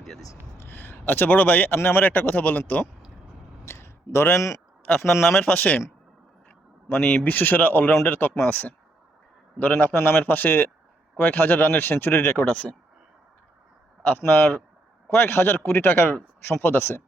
দিয়ে দিছি। আচ্ছা বড় ভাই, আপনি আমার একটা কথা বলেন তো। ধরেন, আপনার নামের পাশে মানে বিশ্বসেরা অলরাউন্ডের তকমা আছে। ধরেন, আপনার নামের পাশে কয়েক হাজার রানের সেঞ্চুরির রেকর্ড আছে। আপনার কয়েক হাজার কোটি টাকার সম্পদ আছে।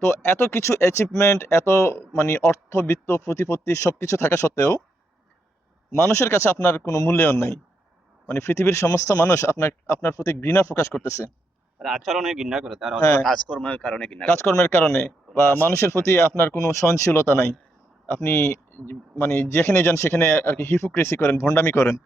তো এত কিছু অ্যাচিভমেন্ট এত মানে অর্থ, বিত্ত, প্রতিপত্তি সব কিছু থাকা সত্ত্বেও মানুষের কাছে আপনার কোনো মূল্যায়ন নাই। মানে পৃথিবীর সমস্ত মানুষ আপনার আপনার প্রতি ঘৃণা প্রকাশ করতেছে। আচরণে ঘৃণা করে তার হ্যাঁ। কাজকর্মের কারণে ঘৃণা কাজকর্মের কারণে বা মানুষের প্রতি আপনার কোনো সহনশীলতা নাই। আপনি মানে যেখানে যান সেখানে আর কি হিপোক্রেসি করেন ভণ্ডামি করেন।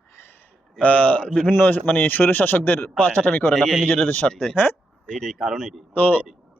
বিভিন্ন মানে স্বৈরশাসকদের পা হ্যাঁ, চাটামি করেন আপনি নিজেদের স্বার্থে হ্যাঁ? এইটাই কারণ এইটাই তো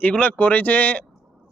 এগুলা করে যে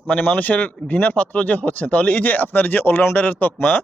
মানে মানুষের ঘৃণার পাত্র যে হচ্ছেন তাহলে এই যে আপনার যে অলরাউন্ডারের তকমা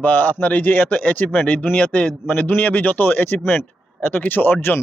বা আপনার এই যে এত অ্যাচিভমেন্ট এই দুনিয়াতে মানে দুনিয়াবি যত অ্যাচিভমেন্ট এত কিছু অর্জন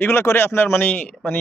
এগুলা করে আপনার মানে মানে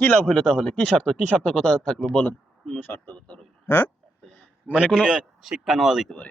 কি লাভ হইল তাহলে? কি স্বার্থ কি সার্থকতা থাকল বলেন। কোনো সার্থকতা রইল হ্যাঁ? মানে কোনো শিক্ষা নেওয়া যেতে পারে?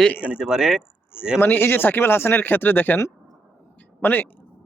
শিক্ষা নিতে পারে মানে এই যে সাকিব আল হাসানের ক্ষেত্রে দেখেন মানে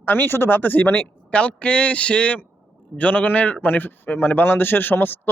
আমি শুধু ভাবতেছি মানে কালকে সে জনগণের মানে মানে বাংলাদেশের সমস্ত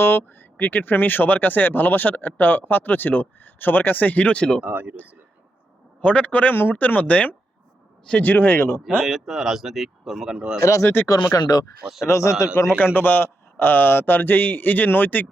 ক্রিকেট প্রেমী সবার কাছে ভালোবাসার একটা পাত্র ছিল সবার কাছে হিরো হ্যাঁ, হিরো ছিল। হঠাৎ করে মুহূর্তের মধ্যে সে জিরো হয়ে গেল হ্যাঁ? রাজনৈতিক কর্মকাণ্ড রাজনৈতিক কর্মকাণ্ড রাজনৈতিক কর্মকাণ্ড বা তার যেই এই যে নৈতিক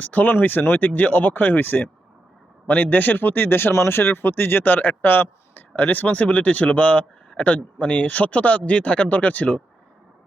স্থলন হয়েছে নৈতিক যে অবক্ষয় হয়েছে মানে দেশের প্রতি দেশের মানুষের প্রতি যে তার একটা রেসপন্সিবিলিটি ছিল বা একটা মানে স্বচ্ছতা যে থাকার দরকার ছিল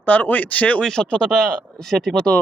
তার ওই সে ওই স্বচ্ছতাটা সে ঠিকমতো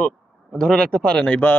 ধরে রাখতে পারে নাই বা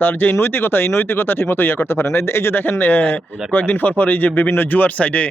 তার যে নৈতিকতা এই নৈতিকতা ঠিকমতো ইয়া করতে পারে না এই যে দেখেন কয়েকদিন পর পর এই যে বিভিন্ন জুয়ার সাইডে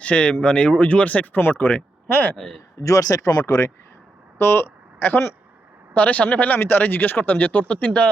সে মানে জুয়ার সাইড প্রমোট করে। হ্যাঁ? হ্যাঁ, জুয়ার সাইট প্রমোট করে। তো এখন তারে সামনে পাইলে আমি তারে জিজ্ঞেস করতাম যে তোর তো তিনটা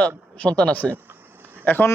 সন্তান আছে। এখন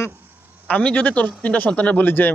আমি যদি তোর তিনটা সন্তানের বলি যে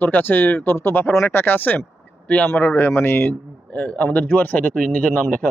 তোর কাছে তোর তো বাপার অনেক টাকা আছে তুই আমার মানে আমাদের জুয়ার সাইডে তুই নিজের নাম লেখা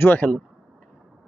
জুয়া খেল।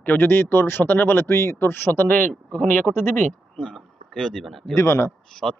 কেউ যদি তোর সন্তানের বলে তুই তোর সন্তানের কখন ইয়ে করতে দিবি? না, কেউ দিবে না। দিব না। সৎ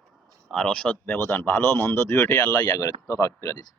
আর অসৎ ব্যবধান ভালো মন্দ দুইটাই আল্লাহ ইয়া করে তফাৎ করে দিছে।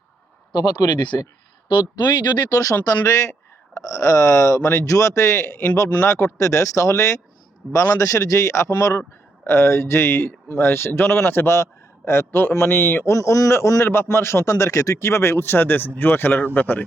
তফাৎ করে দিছে। তো তুই যদি তোর সন্তানরে মানে জুয়াতে ইনভলভ না করতে দেস তাহলে বাংলাদেশের যেই আপামর যেই জনগণ আছে বা তো মানে অন্য- অন্য- অন্যের বাপ মার সন্তানদেরকে তুই কীভাবে উৎসাহ দেস জুয়া খেলার ব্যাপারে?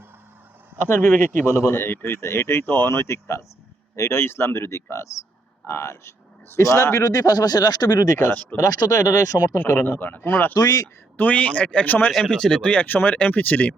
আপনার বিবেকে কি বলে বলে এইটাই তো এটাই তো অনৈতিক কাজ। এইটাই ইসলাম বিরোধী কাজ। আর ইসলাম বিরোধী পাশাপাশি রাষ্ট্র বিরোধী কাজ। রাষ্ট্র- তো এটারে সমর্থন করে না। কোনো তুই তুই এক- সময়ের এমপি ছিলি তুই এক সময়ের এমপি ছিলি।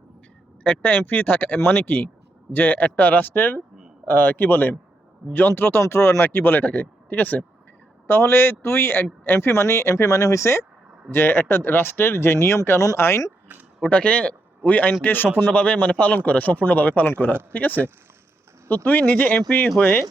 একটা এমপি থাকা মানে কি? যে একটা রাষ্ট্রের কি বলে? যন্ত্রতন্ত্র না কি বলে এটাকে? ঠিক আছে? তাহলে তুই এমপি মানে এমপি মানে হয়েছে যে একটা রাষ্ট্রের যে নিয়ম কানুন আইন ওটাকে ওই আইনকে সম্পূর্ণভাবে মানে পালন করা সম্পূর্ণভাবে পালন করা ঠিক আছে? তো তুই নিজে এমপি হয়ে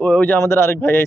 ওই যে আমাদের আরেক ভাই আহ,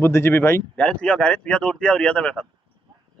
বুদ্ধিজীবী ভাই। গাড়ি দৌড় দিয়া রিয়াজা বেটা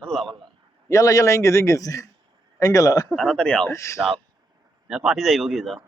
আল্লাহ আল্লাহ। ইয়ালা ইয়ালা এঙ্গেজ এঙ্গেজ। এঙ্গেলা। তাড়াতাড়ি আও যাও। না পাঠি যাইব কি যাও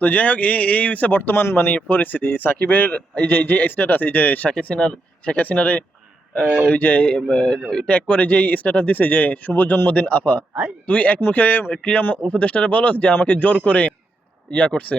তো যাই হোক এই এই হচ্ছে বর্তমান মানে পরিস্থিতি। সাকিবের এই যে যে স্ট্যাটাস এই যে শেখ হাসিনার শেখ হাসিনারে ওই যে ট্যাগ করে যেই স্ট্যাটাস দিছে যে শুভ জন্মদিন আফা তুই এক মুখে ক্রীড়া উপদেষ্টারে বলো যে আমাকে জোর করে ইয়া করছে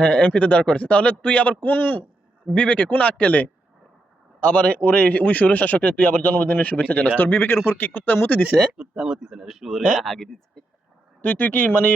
হ্যাঁ এমপিতে দাঁড় করেছে। তাহলে তুই আবার কোন বিবেকে কোন আক্কেলে আবার ওরে ওই সুর শাসককে তুই আবার জন্মদিনের শুভেচ্ছা জানাস। তোর বিবেকের উপর কি কুত্তা মুতি দিছে? কুত্তা মতিছে না হ্যাঁ? আগে দিছে। তুই তুই কি মানে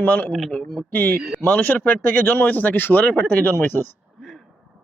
কি মানুষের পেট থেকে জন্ম হয়েছিস নাকি শুয়ারের পেট থেকে জন্ম হয়েছিস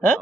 হ্যাঁ?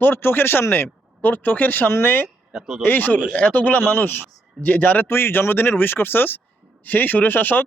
তোর চোখের সামনে তোর চোখের সামনে এই এতগুলা মানুষ যে যারে তুই জন্মদিনের উইশ করছিস সেই সুরে শাসক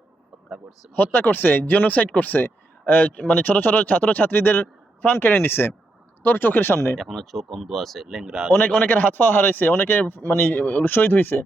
হত্যা করছে। জেনোসাইড করছে মানে ছোট ছোট ছাত্র ছাত্রীদের প্রাণ কেড়ে নিছে। তোর চোখের সামনে। এখনও চোখ অন্ধ আছে লেংরা অনেক অনেকের হাত পা হারাইছে অনেকে মানে শহীদ হয়েছে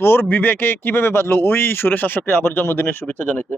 তোর বিবেকে কীভাবে বাদলো ওই সুরে শাসককে আবার জন্মদিনের শুভেচ্ছা জানাইতে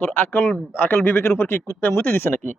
তোর আকল আকল বিবেকের উপর কি কুত্তে মুতি দিছে নাকি?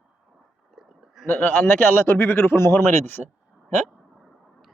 নাকি আল্লাহ তোর বিবেকের উপর মোহর মেরে দিছে? হ্যাঁ?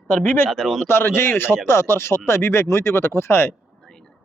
তার বিবেক তার যেই সত্তা তার সত্তা বিবেক নৈতিকতা কোথায়।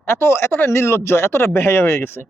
এত এতটা নির্লজ্জ এতটা বেহায়া হয়ে গেছে।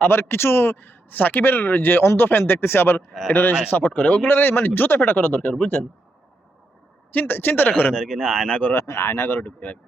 আবার কিছু সাকিবের যে অন্ধ ফ্যান দেখতেছে আবার হ্যাঁ, সাপোর্ট করে। ওগুলোর মানে জুতা ফেটা করা দরকার বুঝছেন? চিন্তা চিন্তাটা করেন। আয়না করে আয়না করে ঢুকে রাখবে।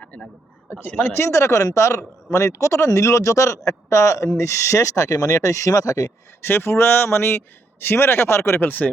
আয়না করে- হাসিনা মানে চিন্তাটা করেন তার মানে কতটা নির্লজ্জতার একটা শেষ থাকে মানে একটা সীমা থাকে সে পুরা মানে সীমা রেখা পার করে ফেলছে।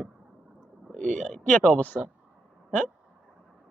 কি একটা অবস্থা হ্যাঁ?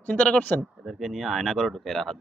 চিন্তাটা করছেন? এদেরকে নিয়ে আয়নাঘরে ঢুকে রাখা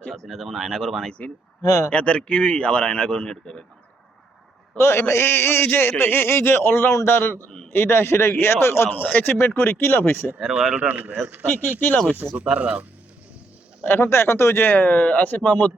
হাসিনা যেমন আয়নাঘর বানাইছিল হ্যাঁ। এদের কি আবার আয়নাঘরে নিয়ে তো এই- যে এই- যে অলরাউন্ডার। এইটা সেটা এত অ্যাচিভমেন্ট করে কি লাভ হয়েছে কি কি কি লাভ হয়েছে এখন তো এখন তো ওই যে আসিফ মাহমুদ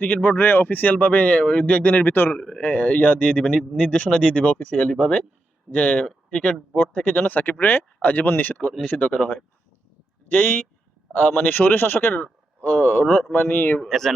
টিকিট বোর্ডে অফিসিয়াল ভাবে দু একদিনের ভিতর ইয়া দিয়ে দিবে নির্দেশনা দিয়ে দিবে অফিসিয়ালি ভাবে যে টিকিট বোর্ড থেকে যেন সাকিব রে আজীবন নিষেধ নিষিদ্ধ করা হয়। যেই মানে সৌর শাসকের মানে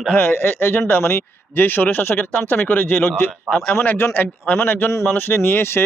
হ্যাঁ এজেন্ডা মানে যে সৌর শাসকের চামচামি করে যে লোক যে হ্যাঁ, এমন একজন এক- এমন একজন মানুষকে নিয়ে সে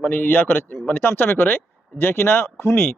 মানে ইয়া করে মানে চামচামি করে যে কিনা খুনি।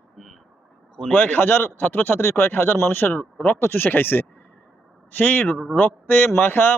কয়েক হাজার ছাত্রছাত্রী কয়েক হাজার মানুষের রক্ত চুষে খাইছে। সেই রক্তে মাখা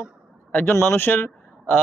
একজন মানুষের আহ,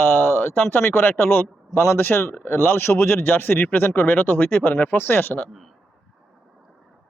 চামচামি করা একটা লোক বাংলাদেশের লাল সবুজের জার্সি রিপ্রেজেন্ট করবে এটা তো হইতেই পারে না প্রশ্নই আসে না।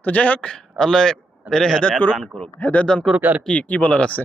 তো যাই হোক আল্লাহ এরে হেদায়েত করুক। দান হেদায়ত দান করুক আর কি কি বলার আছে?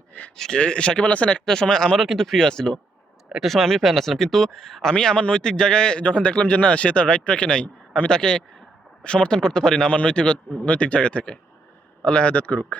সাকিব আল হাসান একটা সময় আমারও কিন্তু প্রিয় আছিল। একটা সময় আমি ফ্যান আছিলাম। কিন্তু আমি আমার নৈতিক জায়গায় যখন দেখলাম যে না সে তার রাইট ট্র্যাকে নাই আমি তাকে সমর্থন করতে পারি না আমার নৈতিক নৈতিক জায়গা থেকে। আল্লাহ হেদায়ত করুক।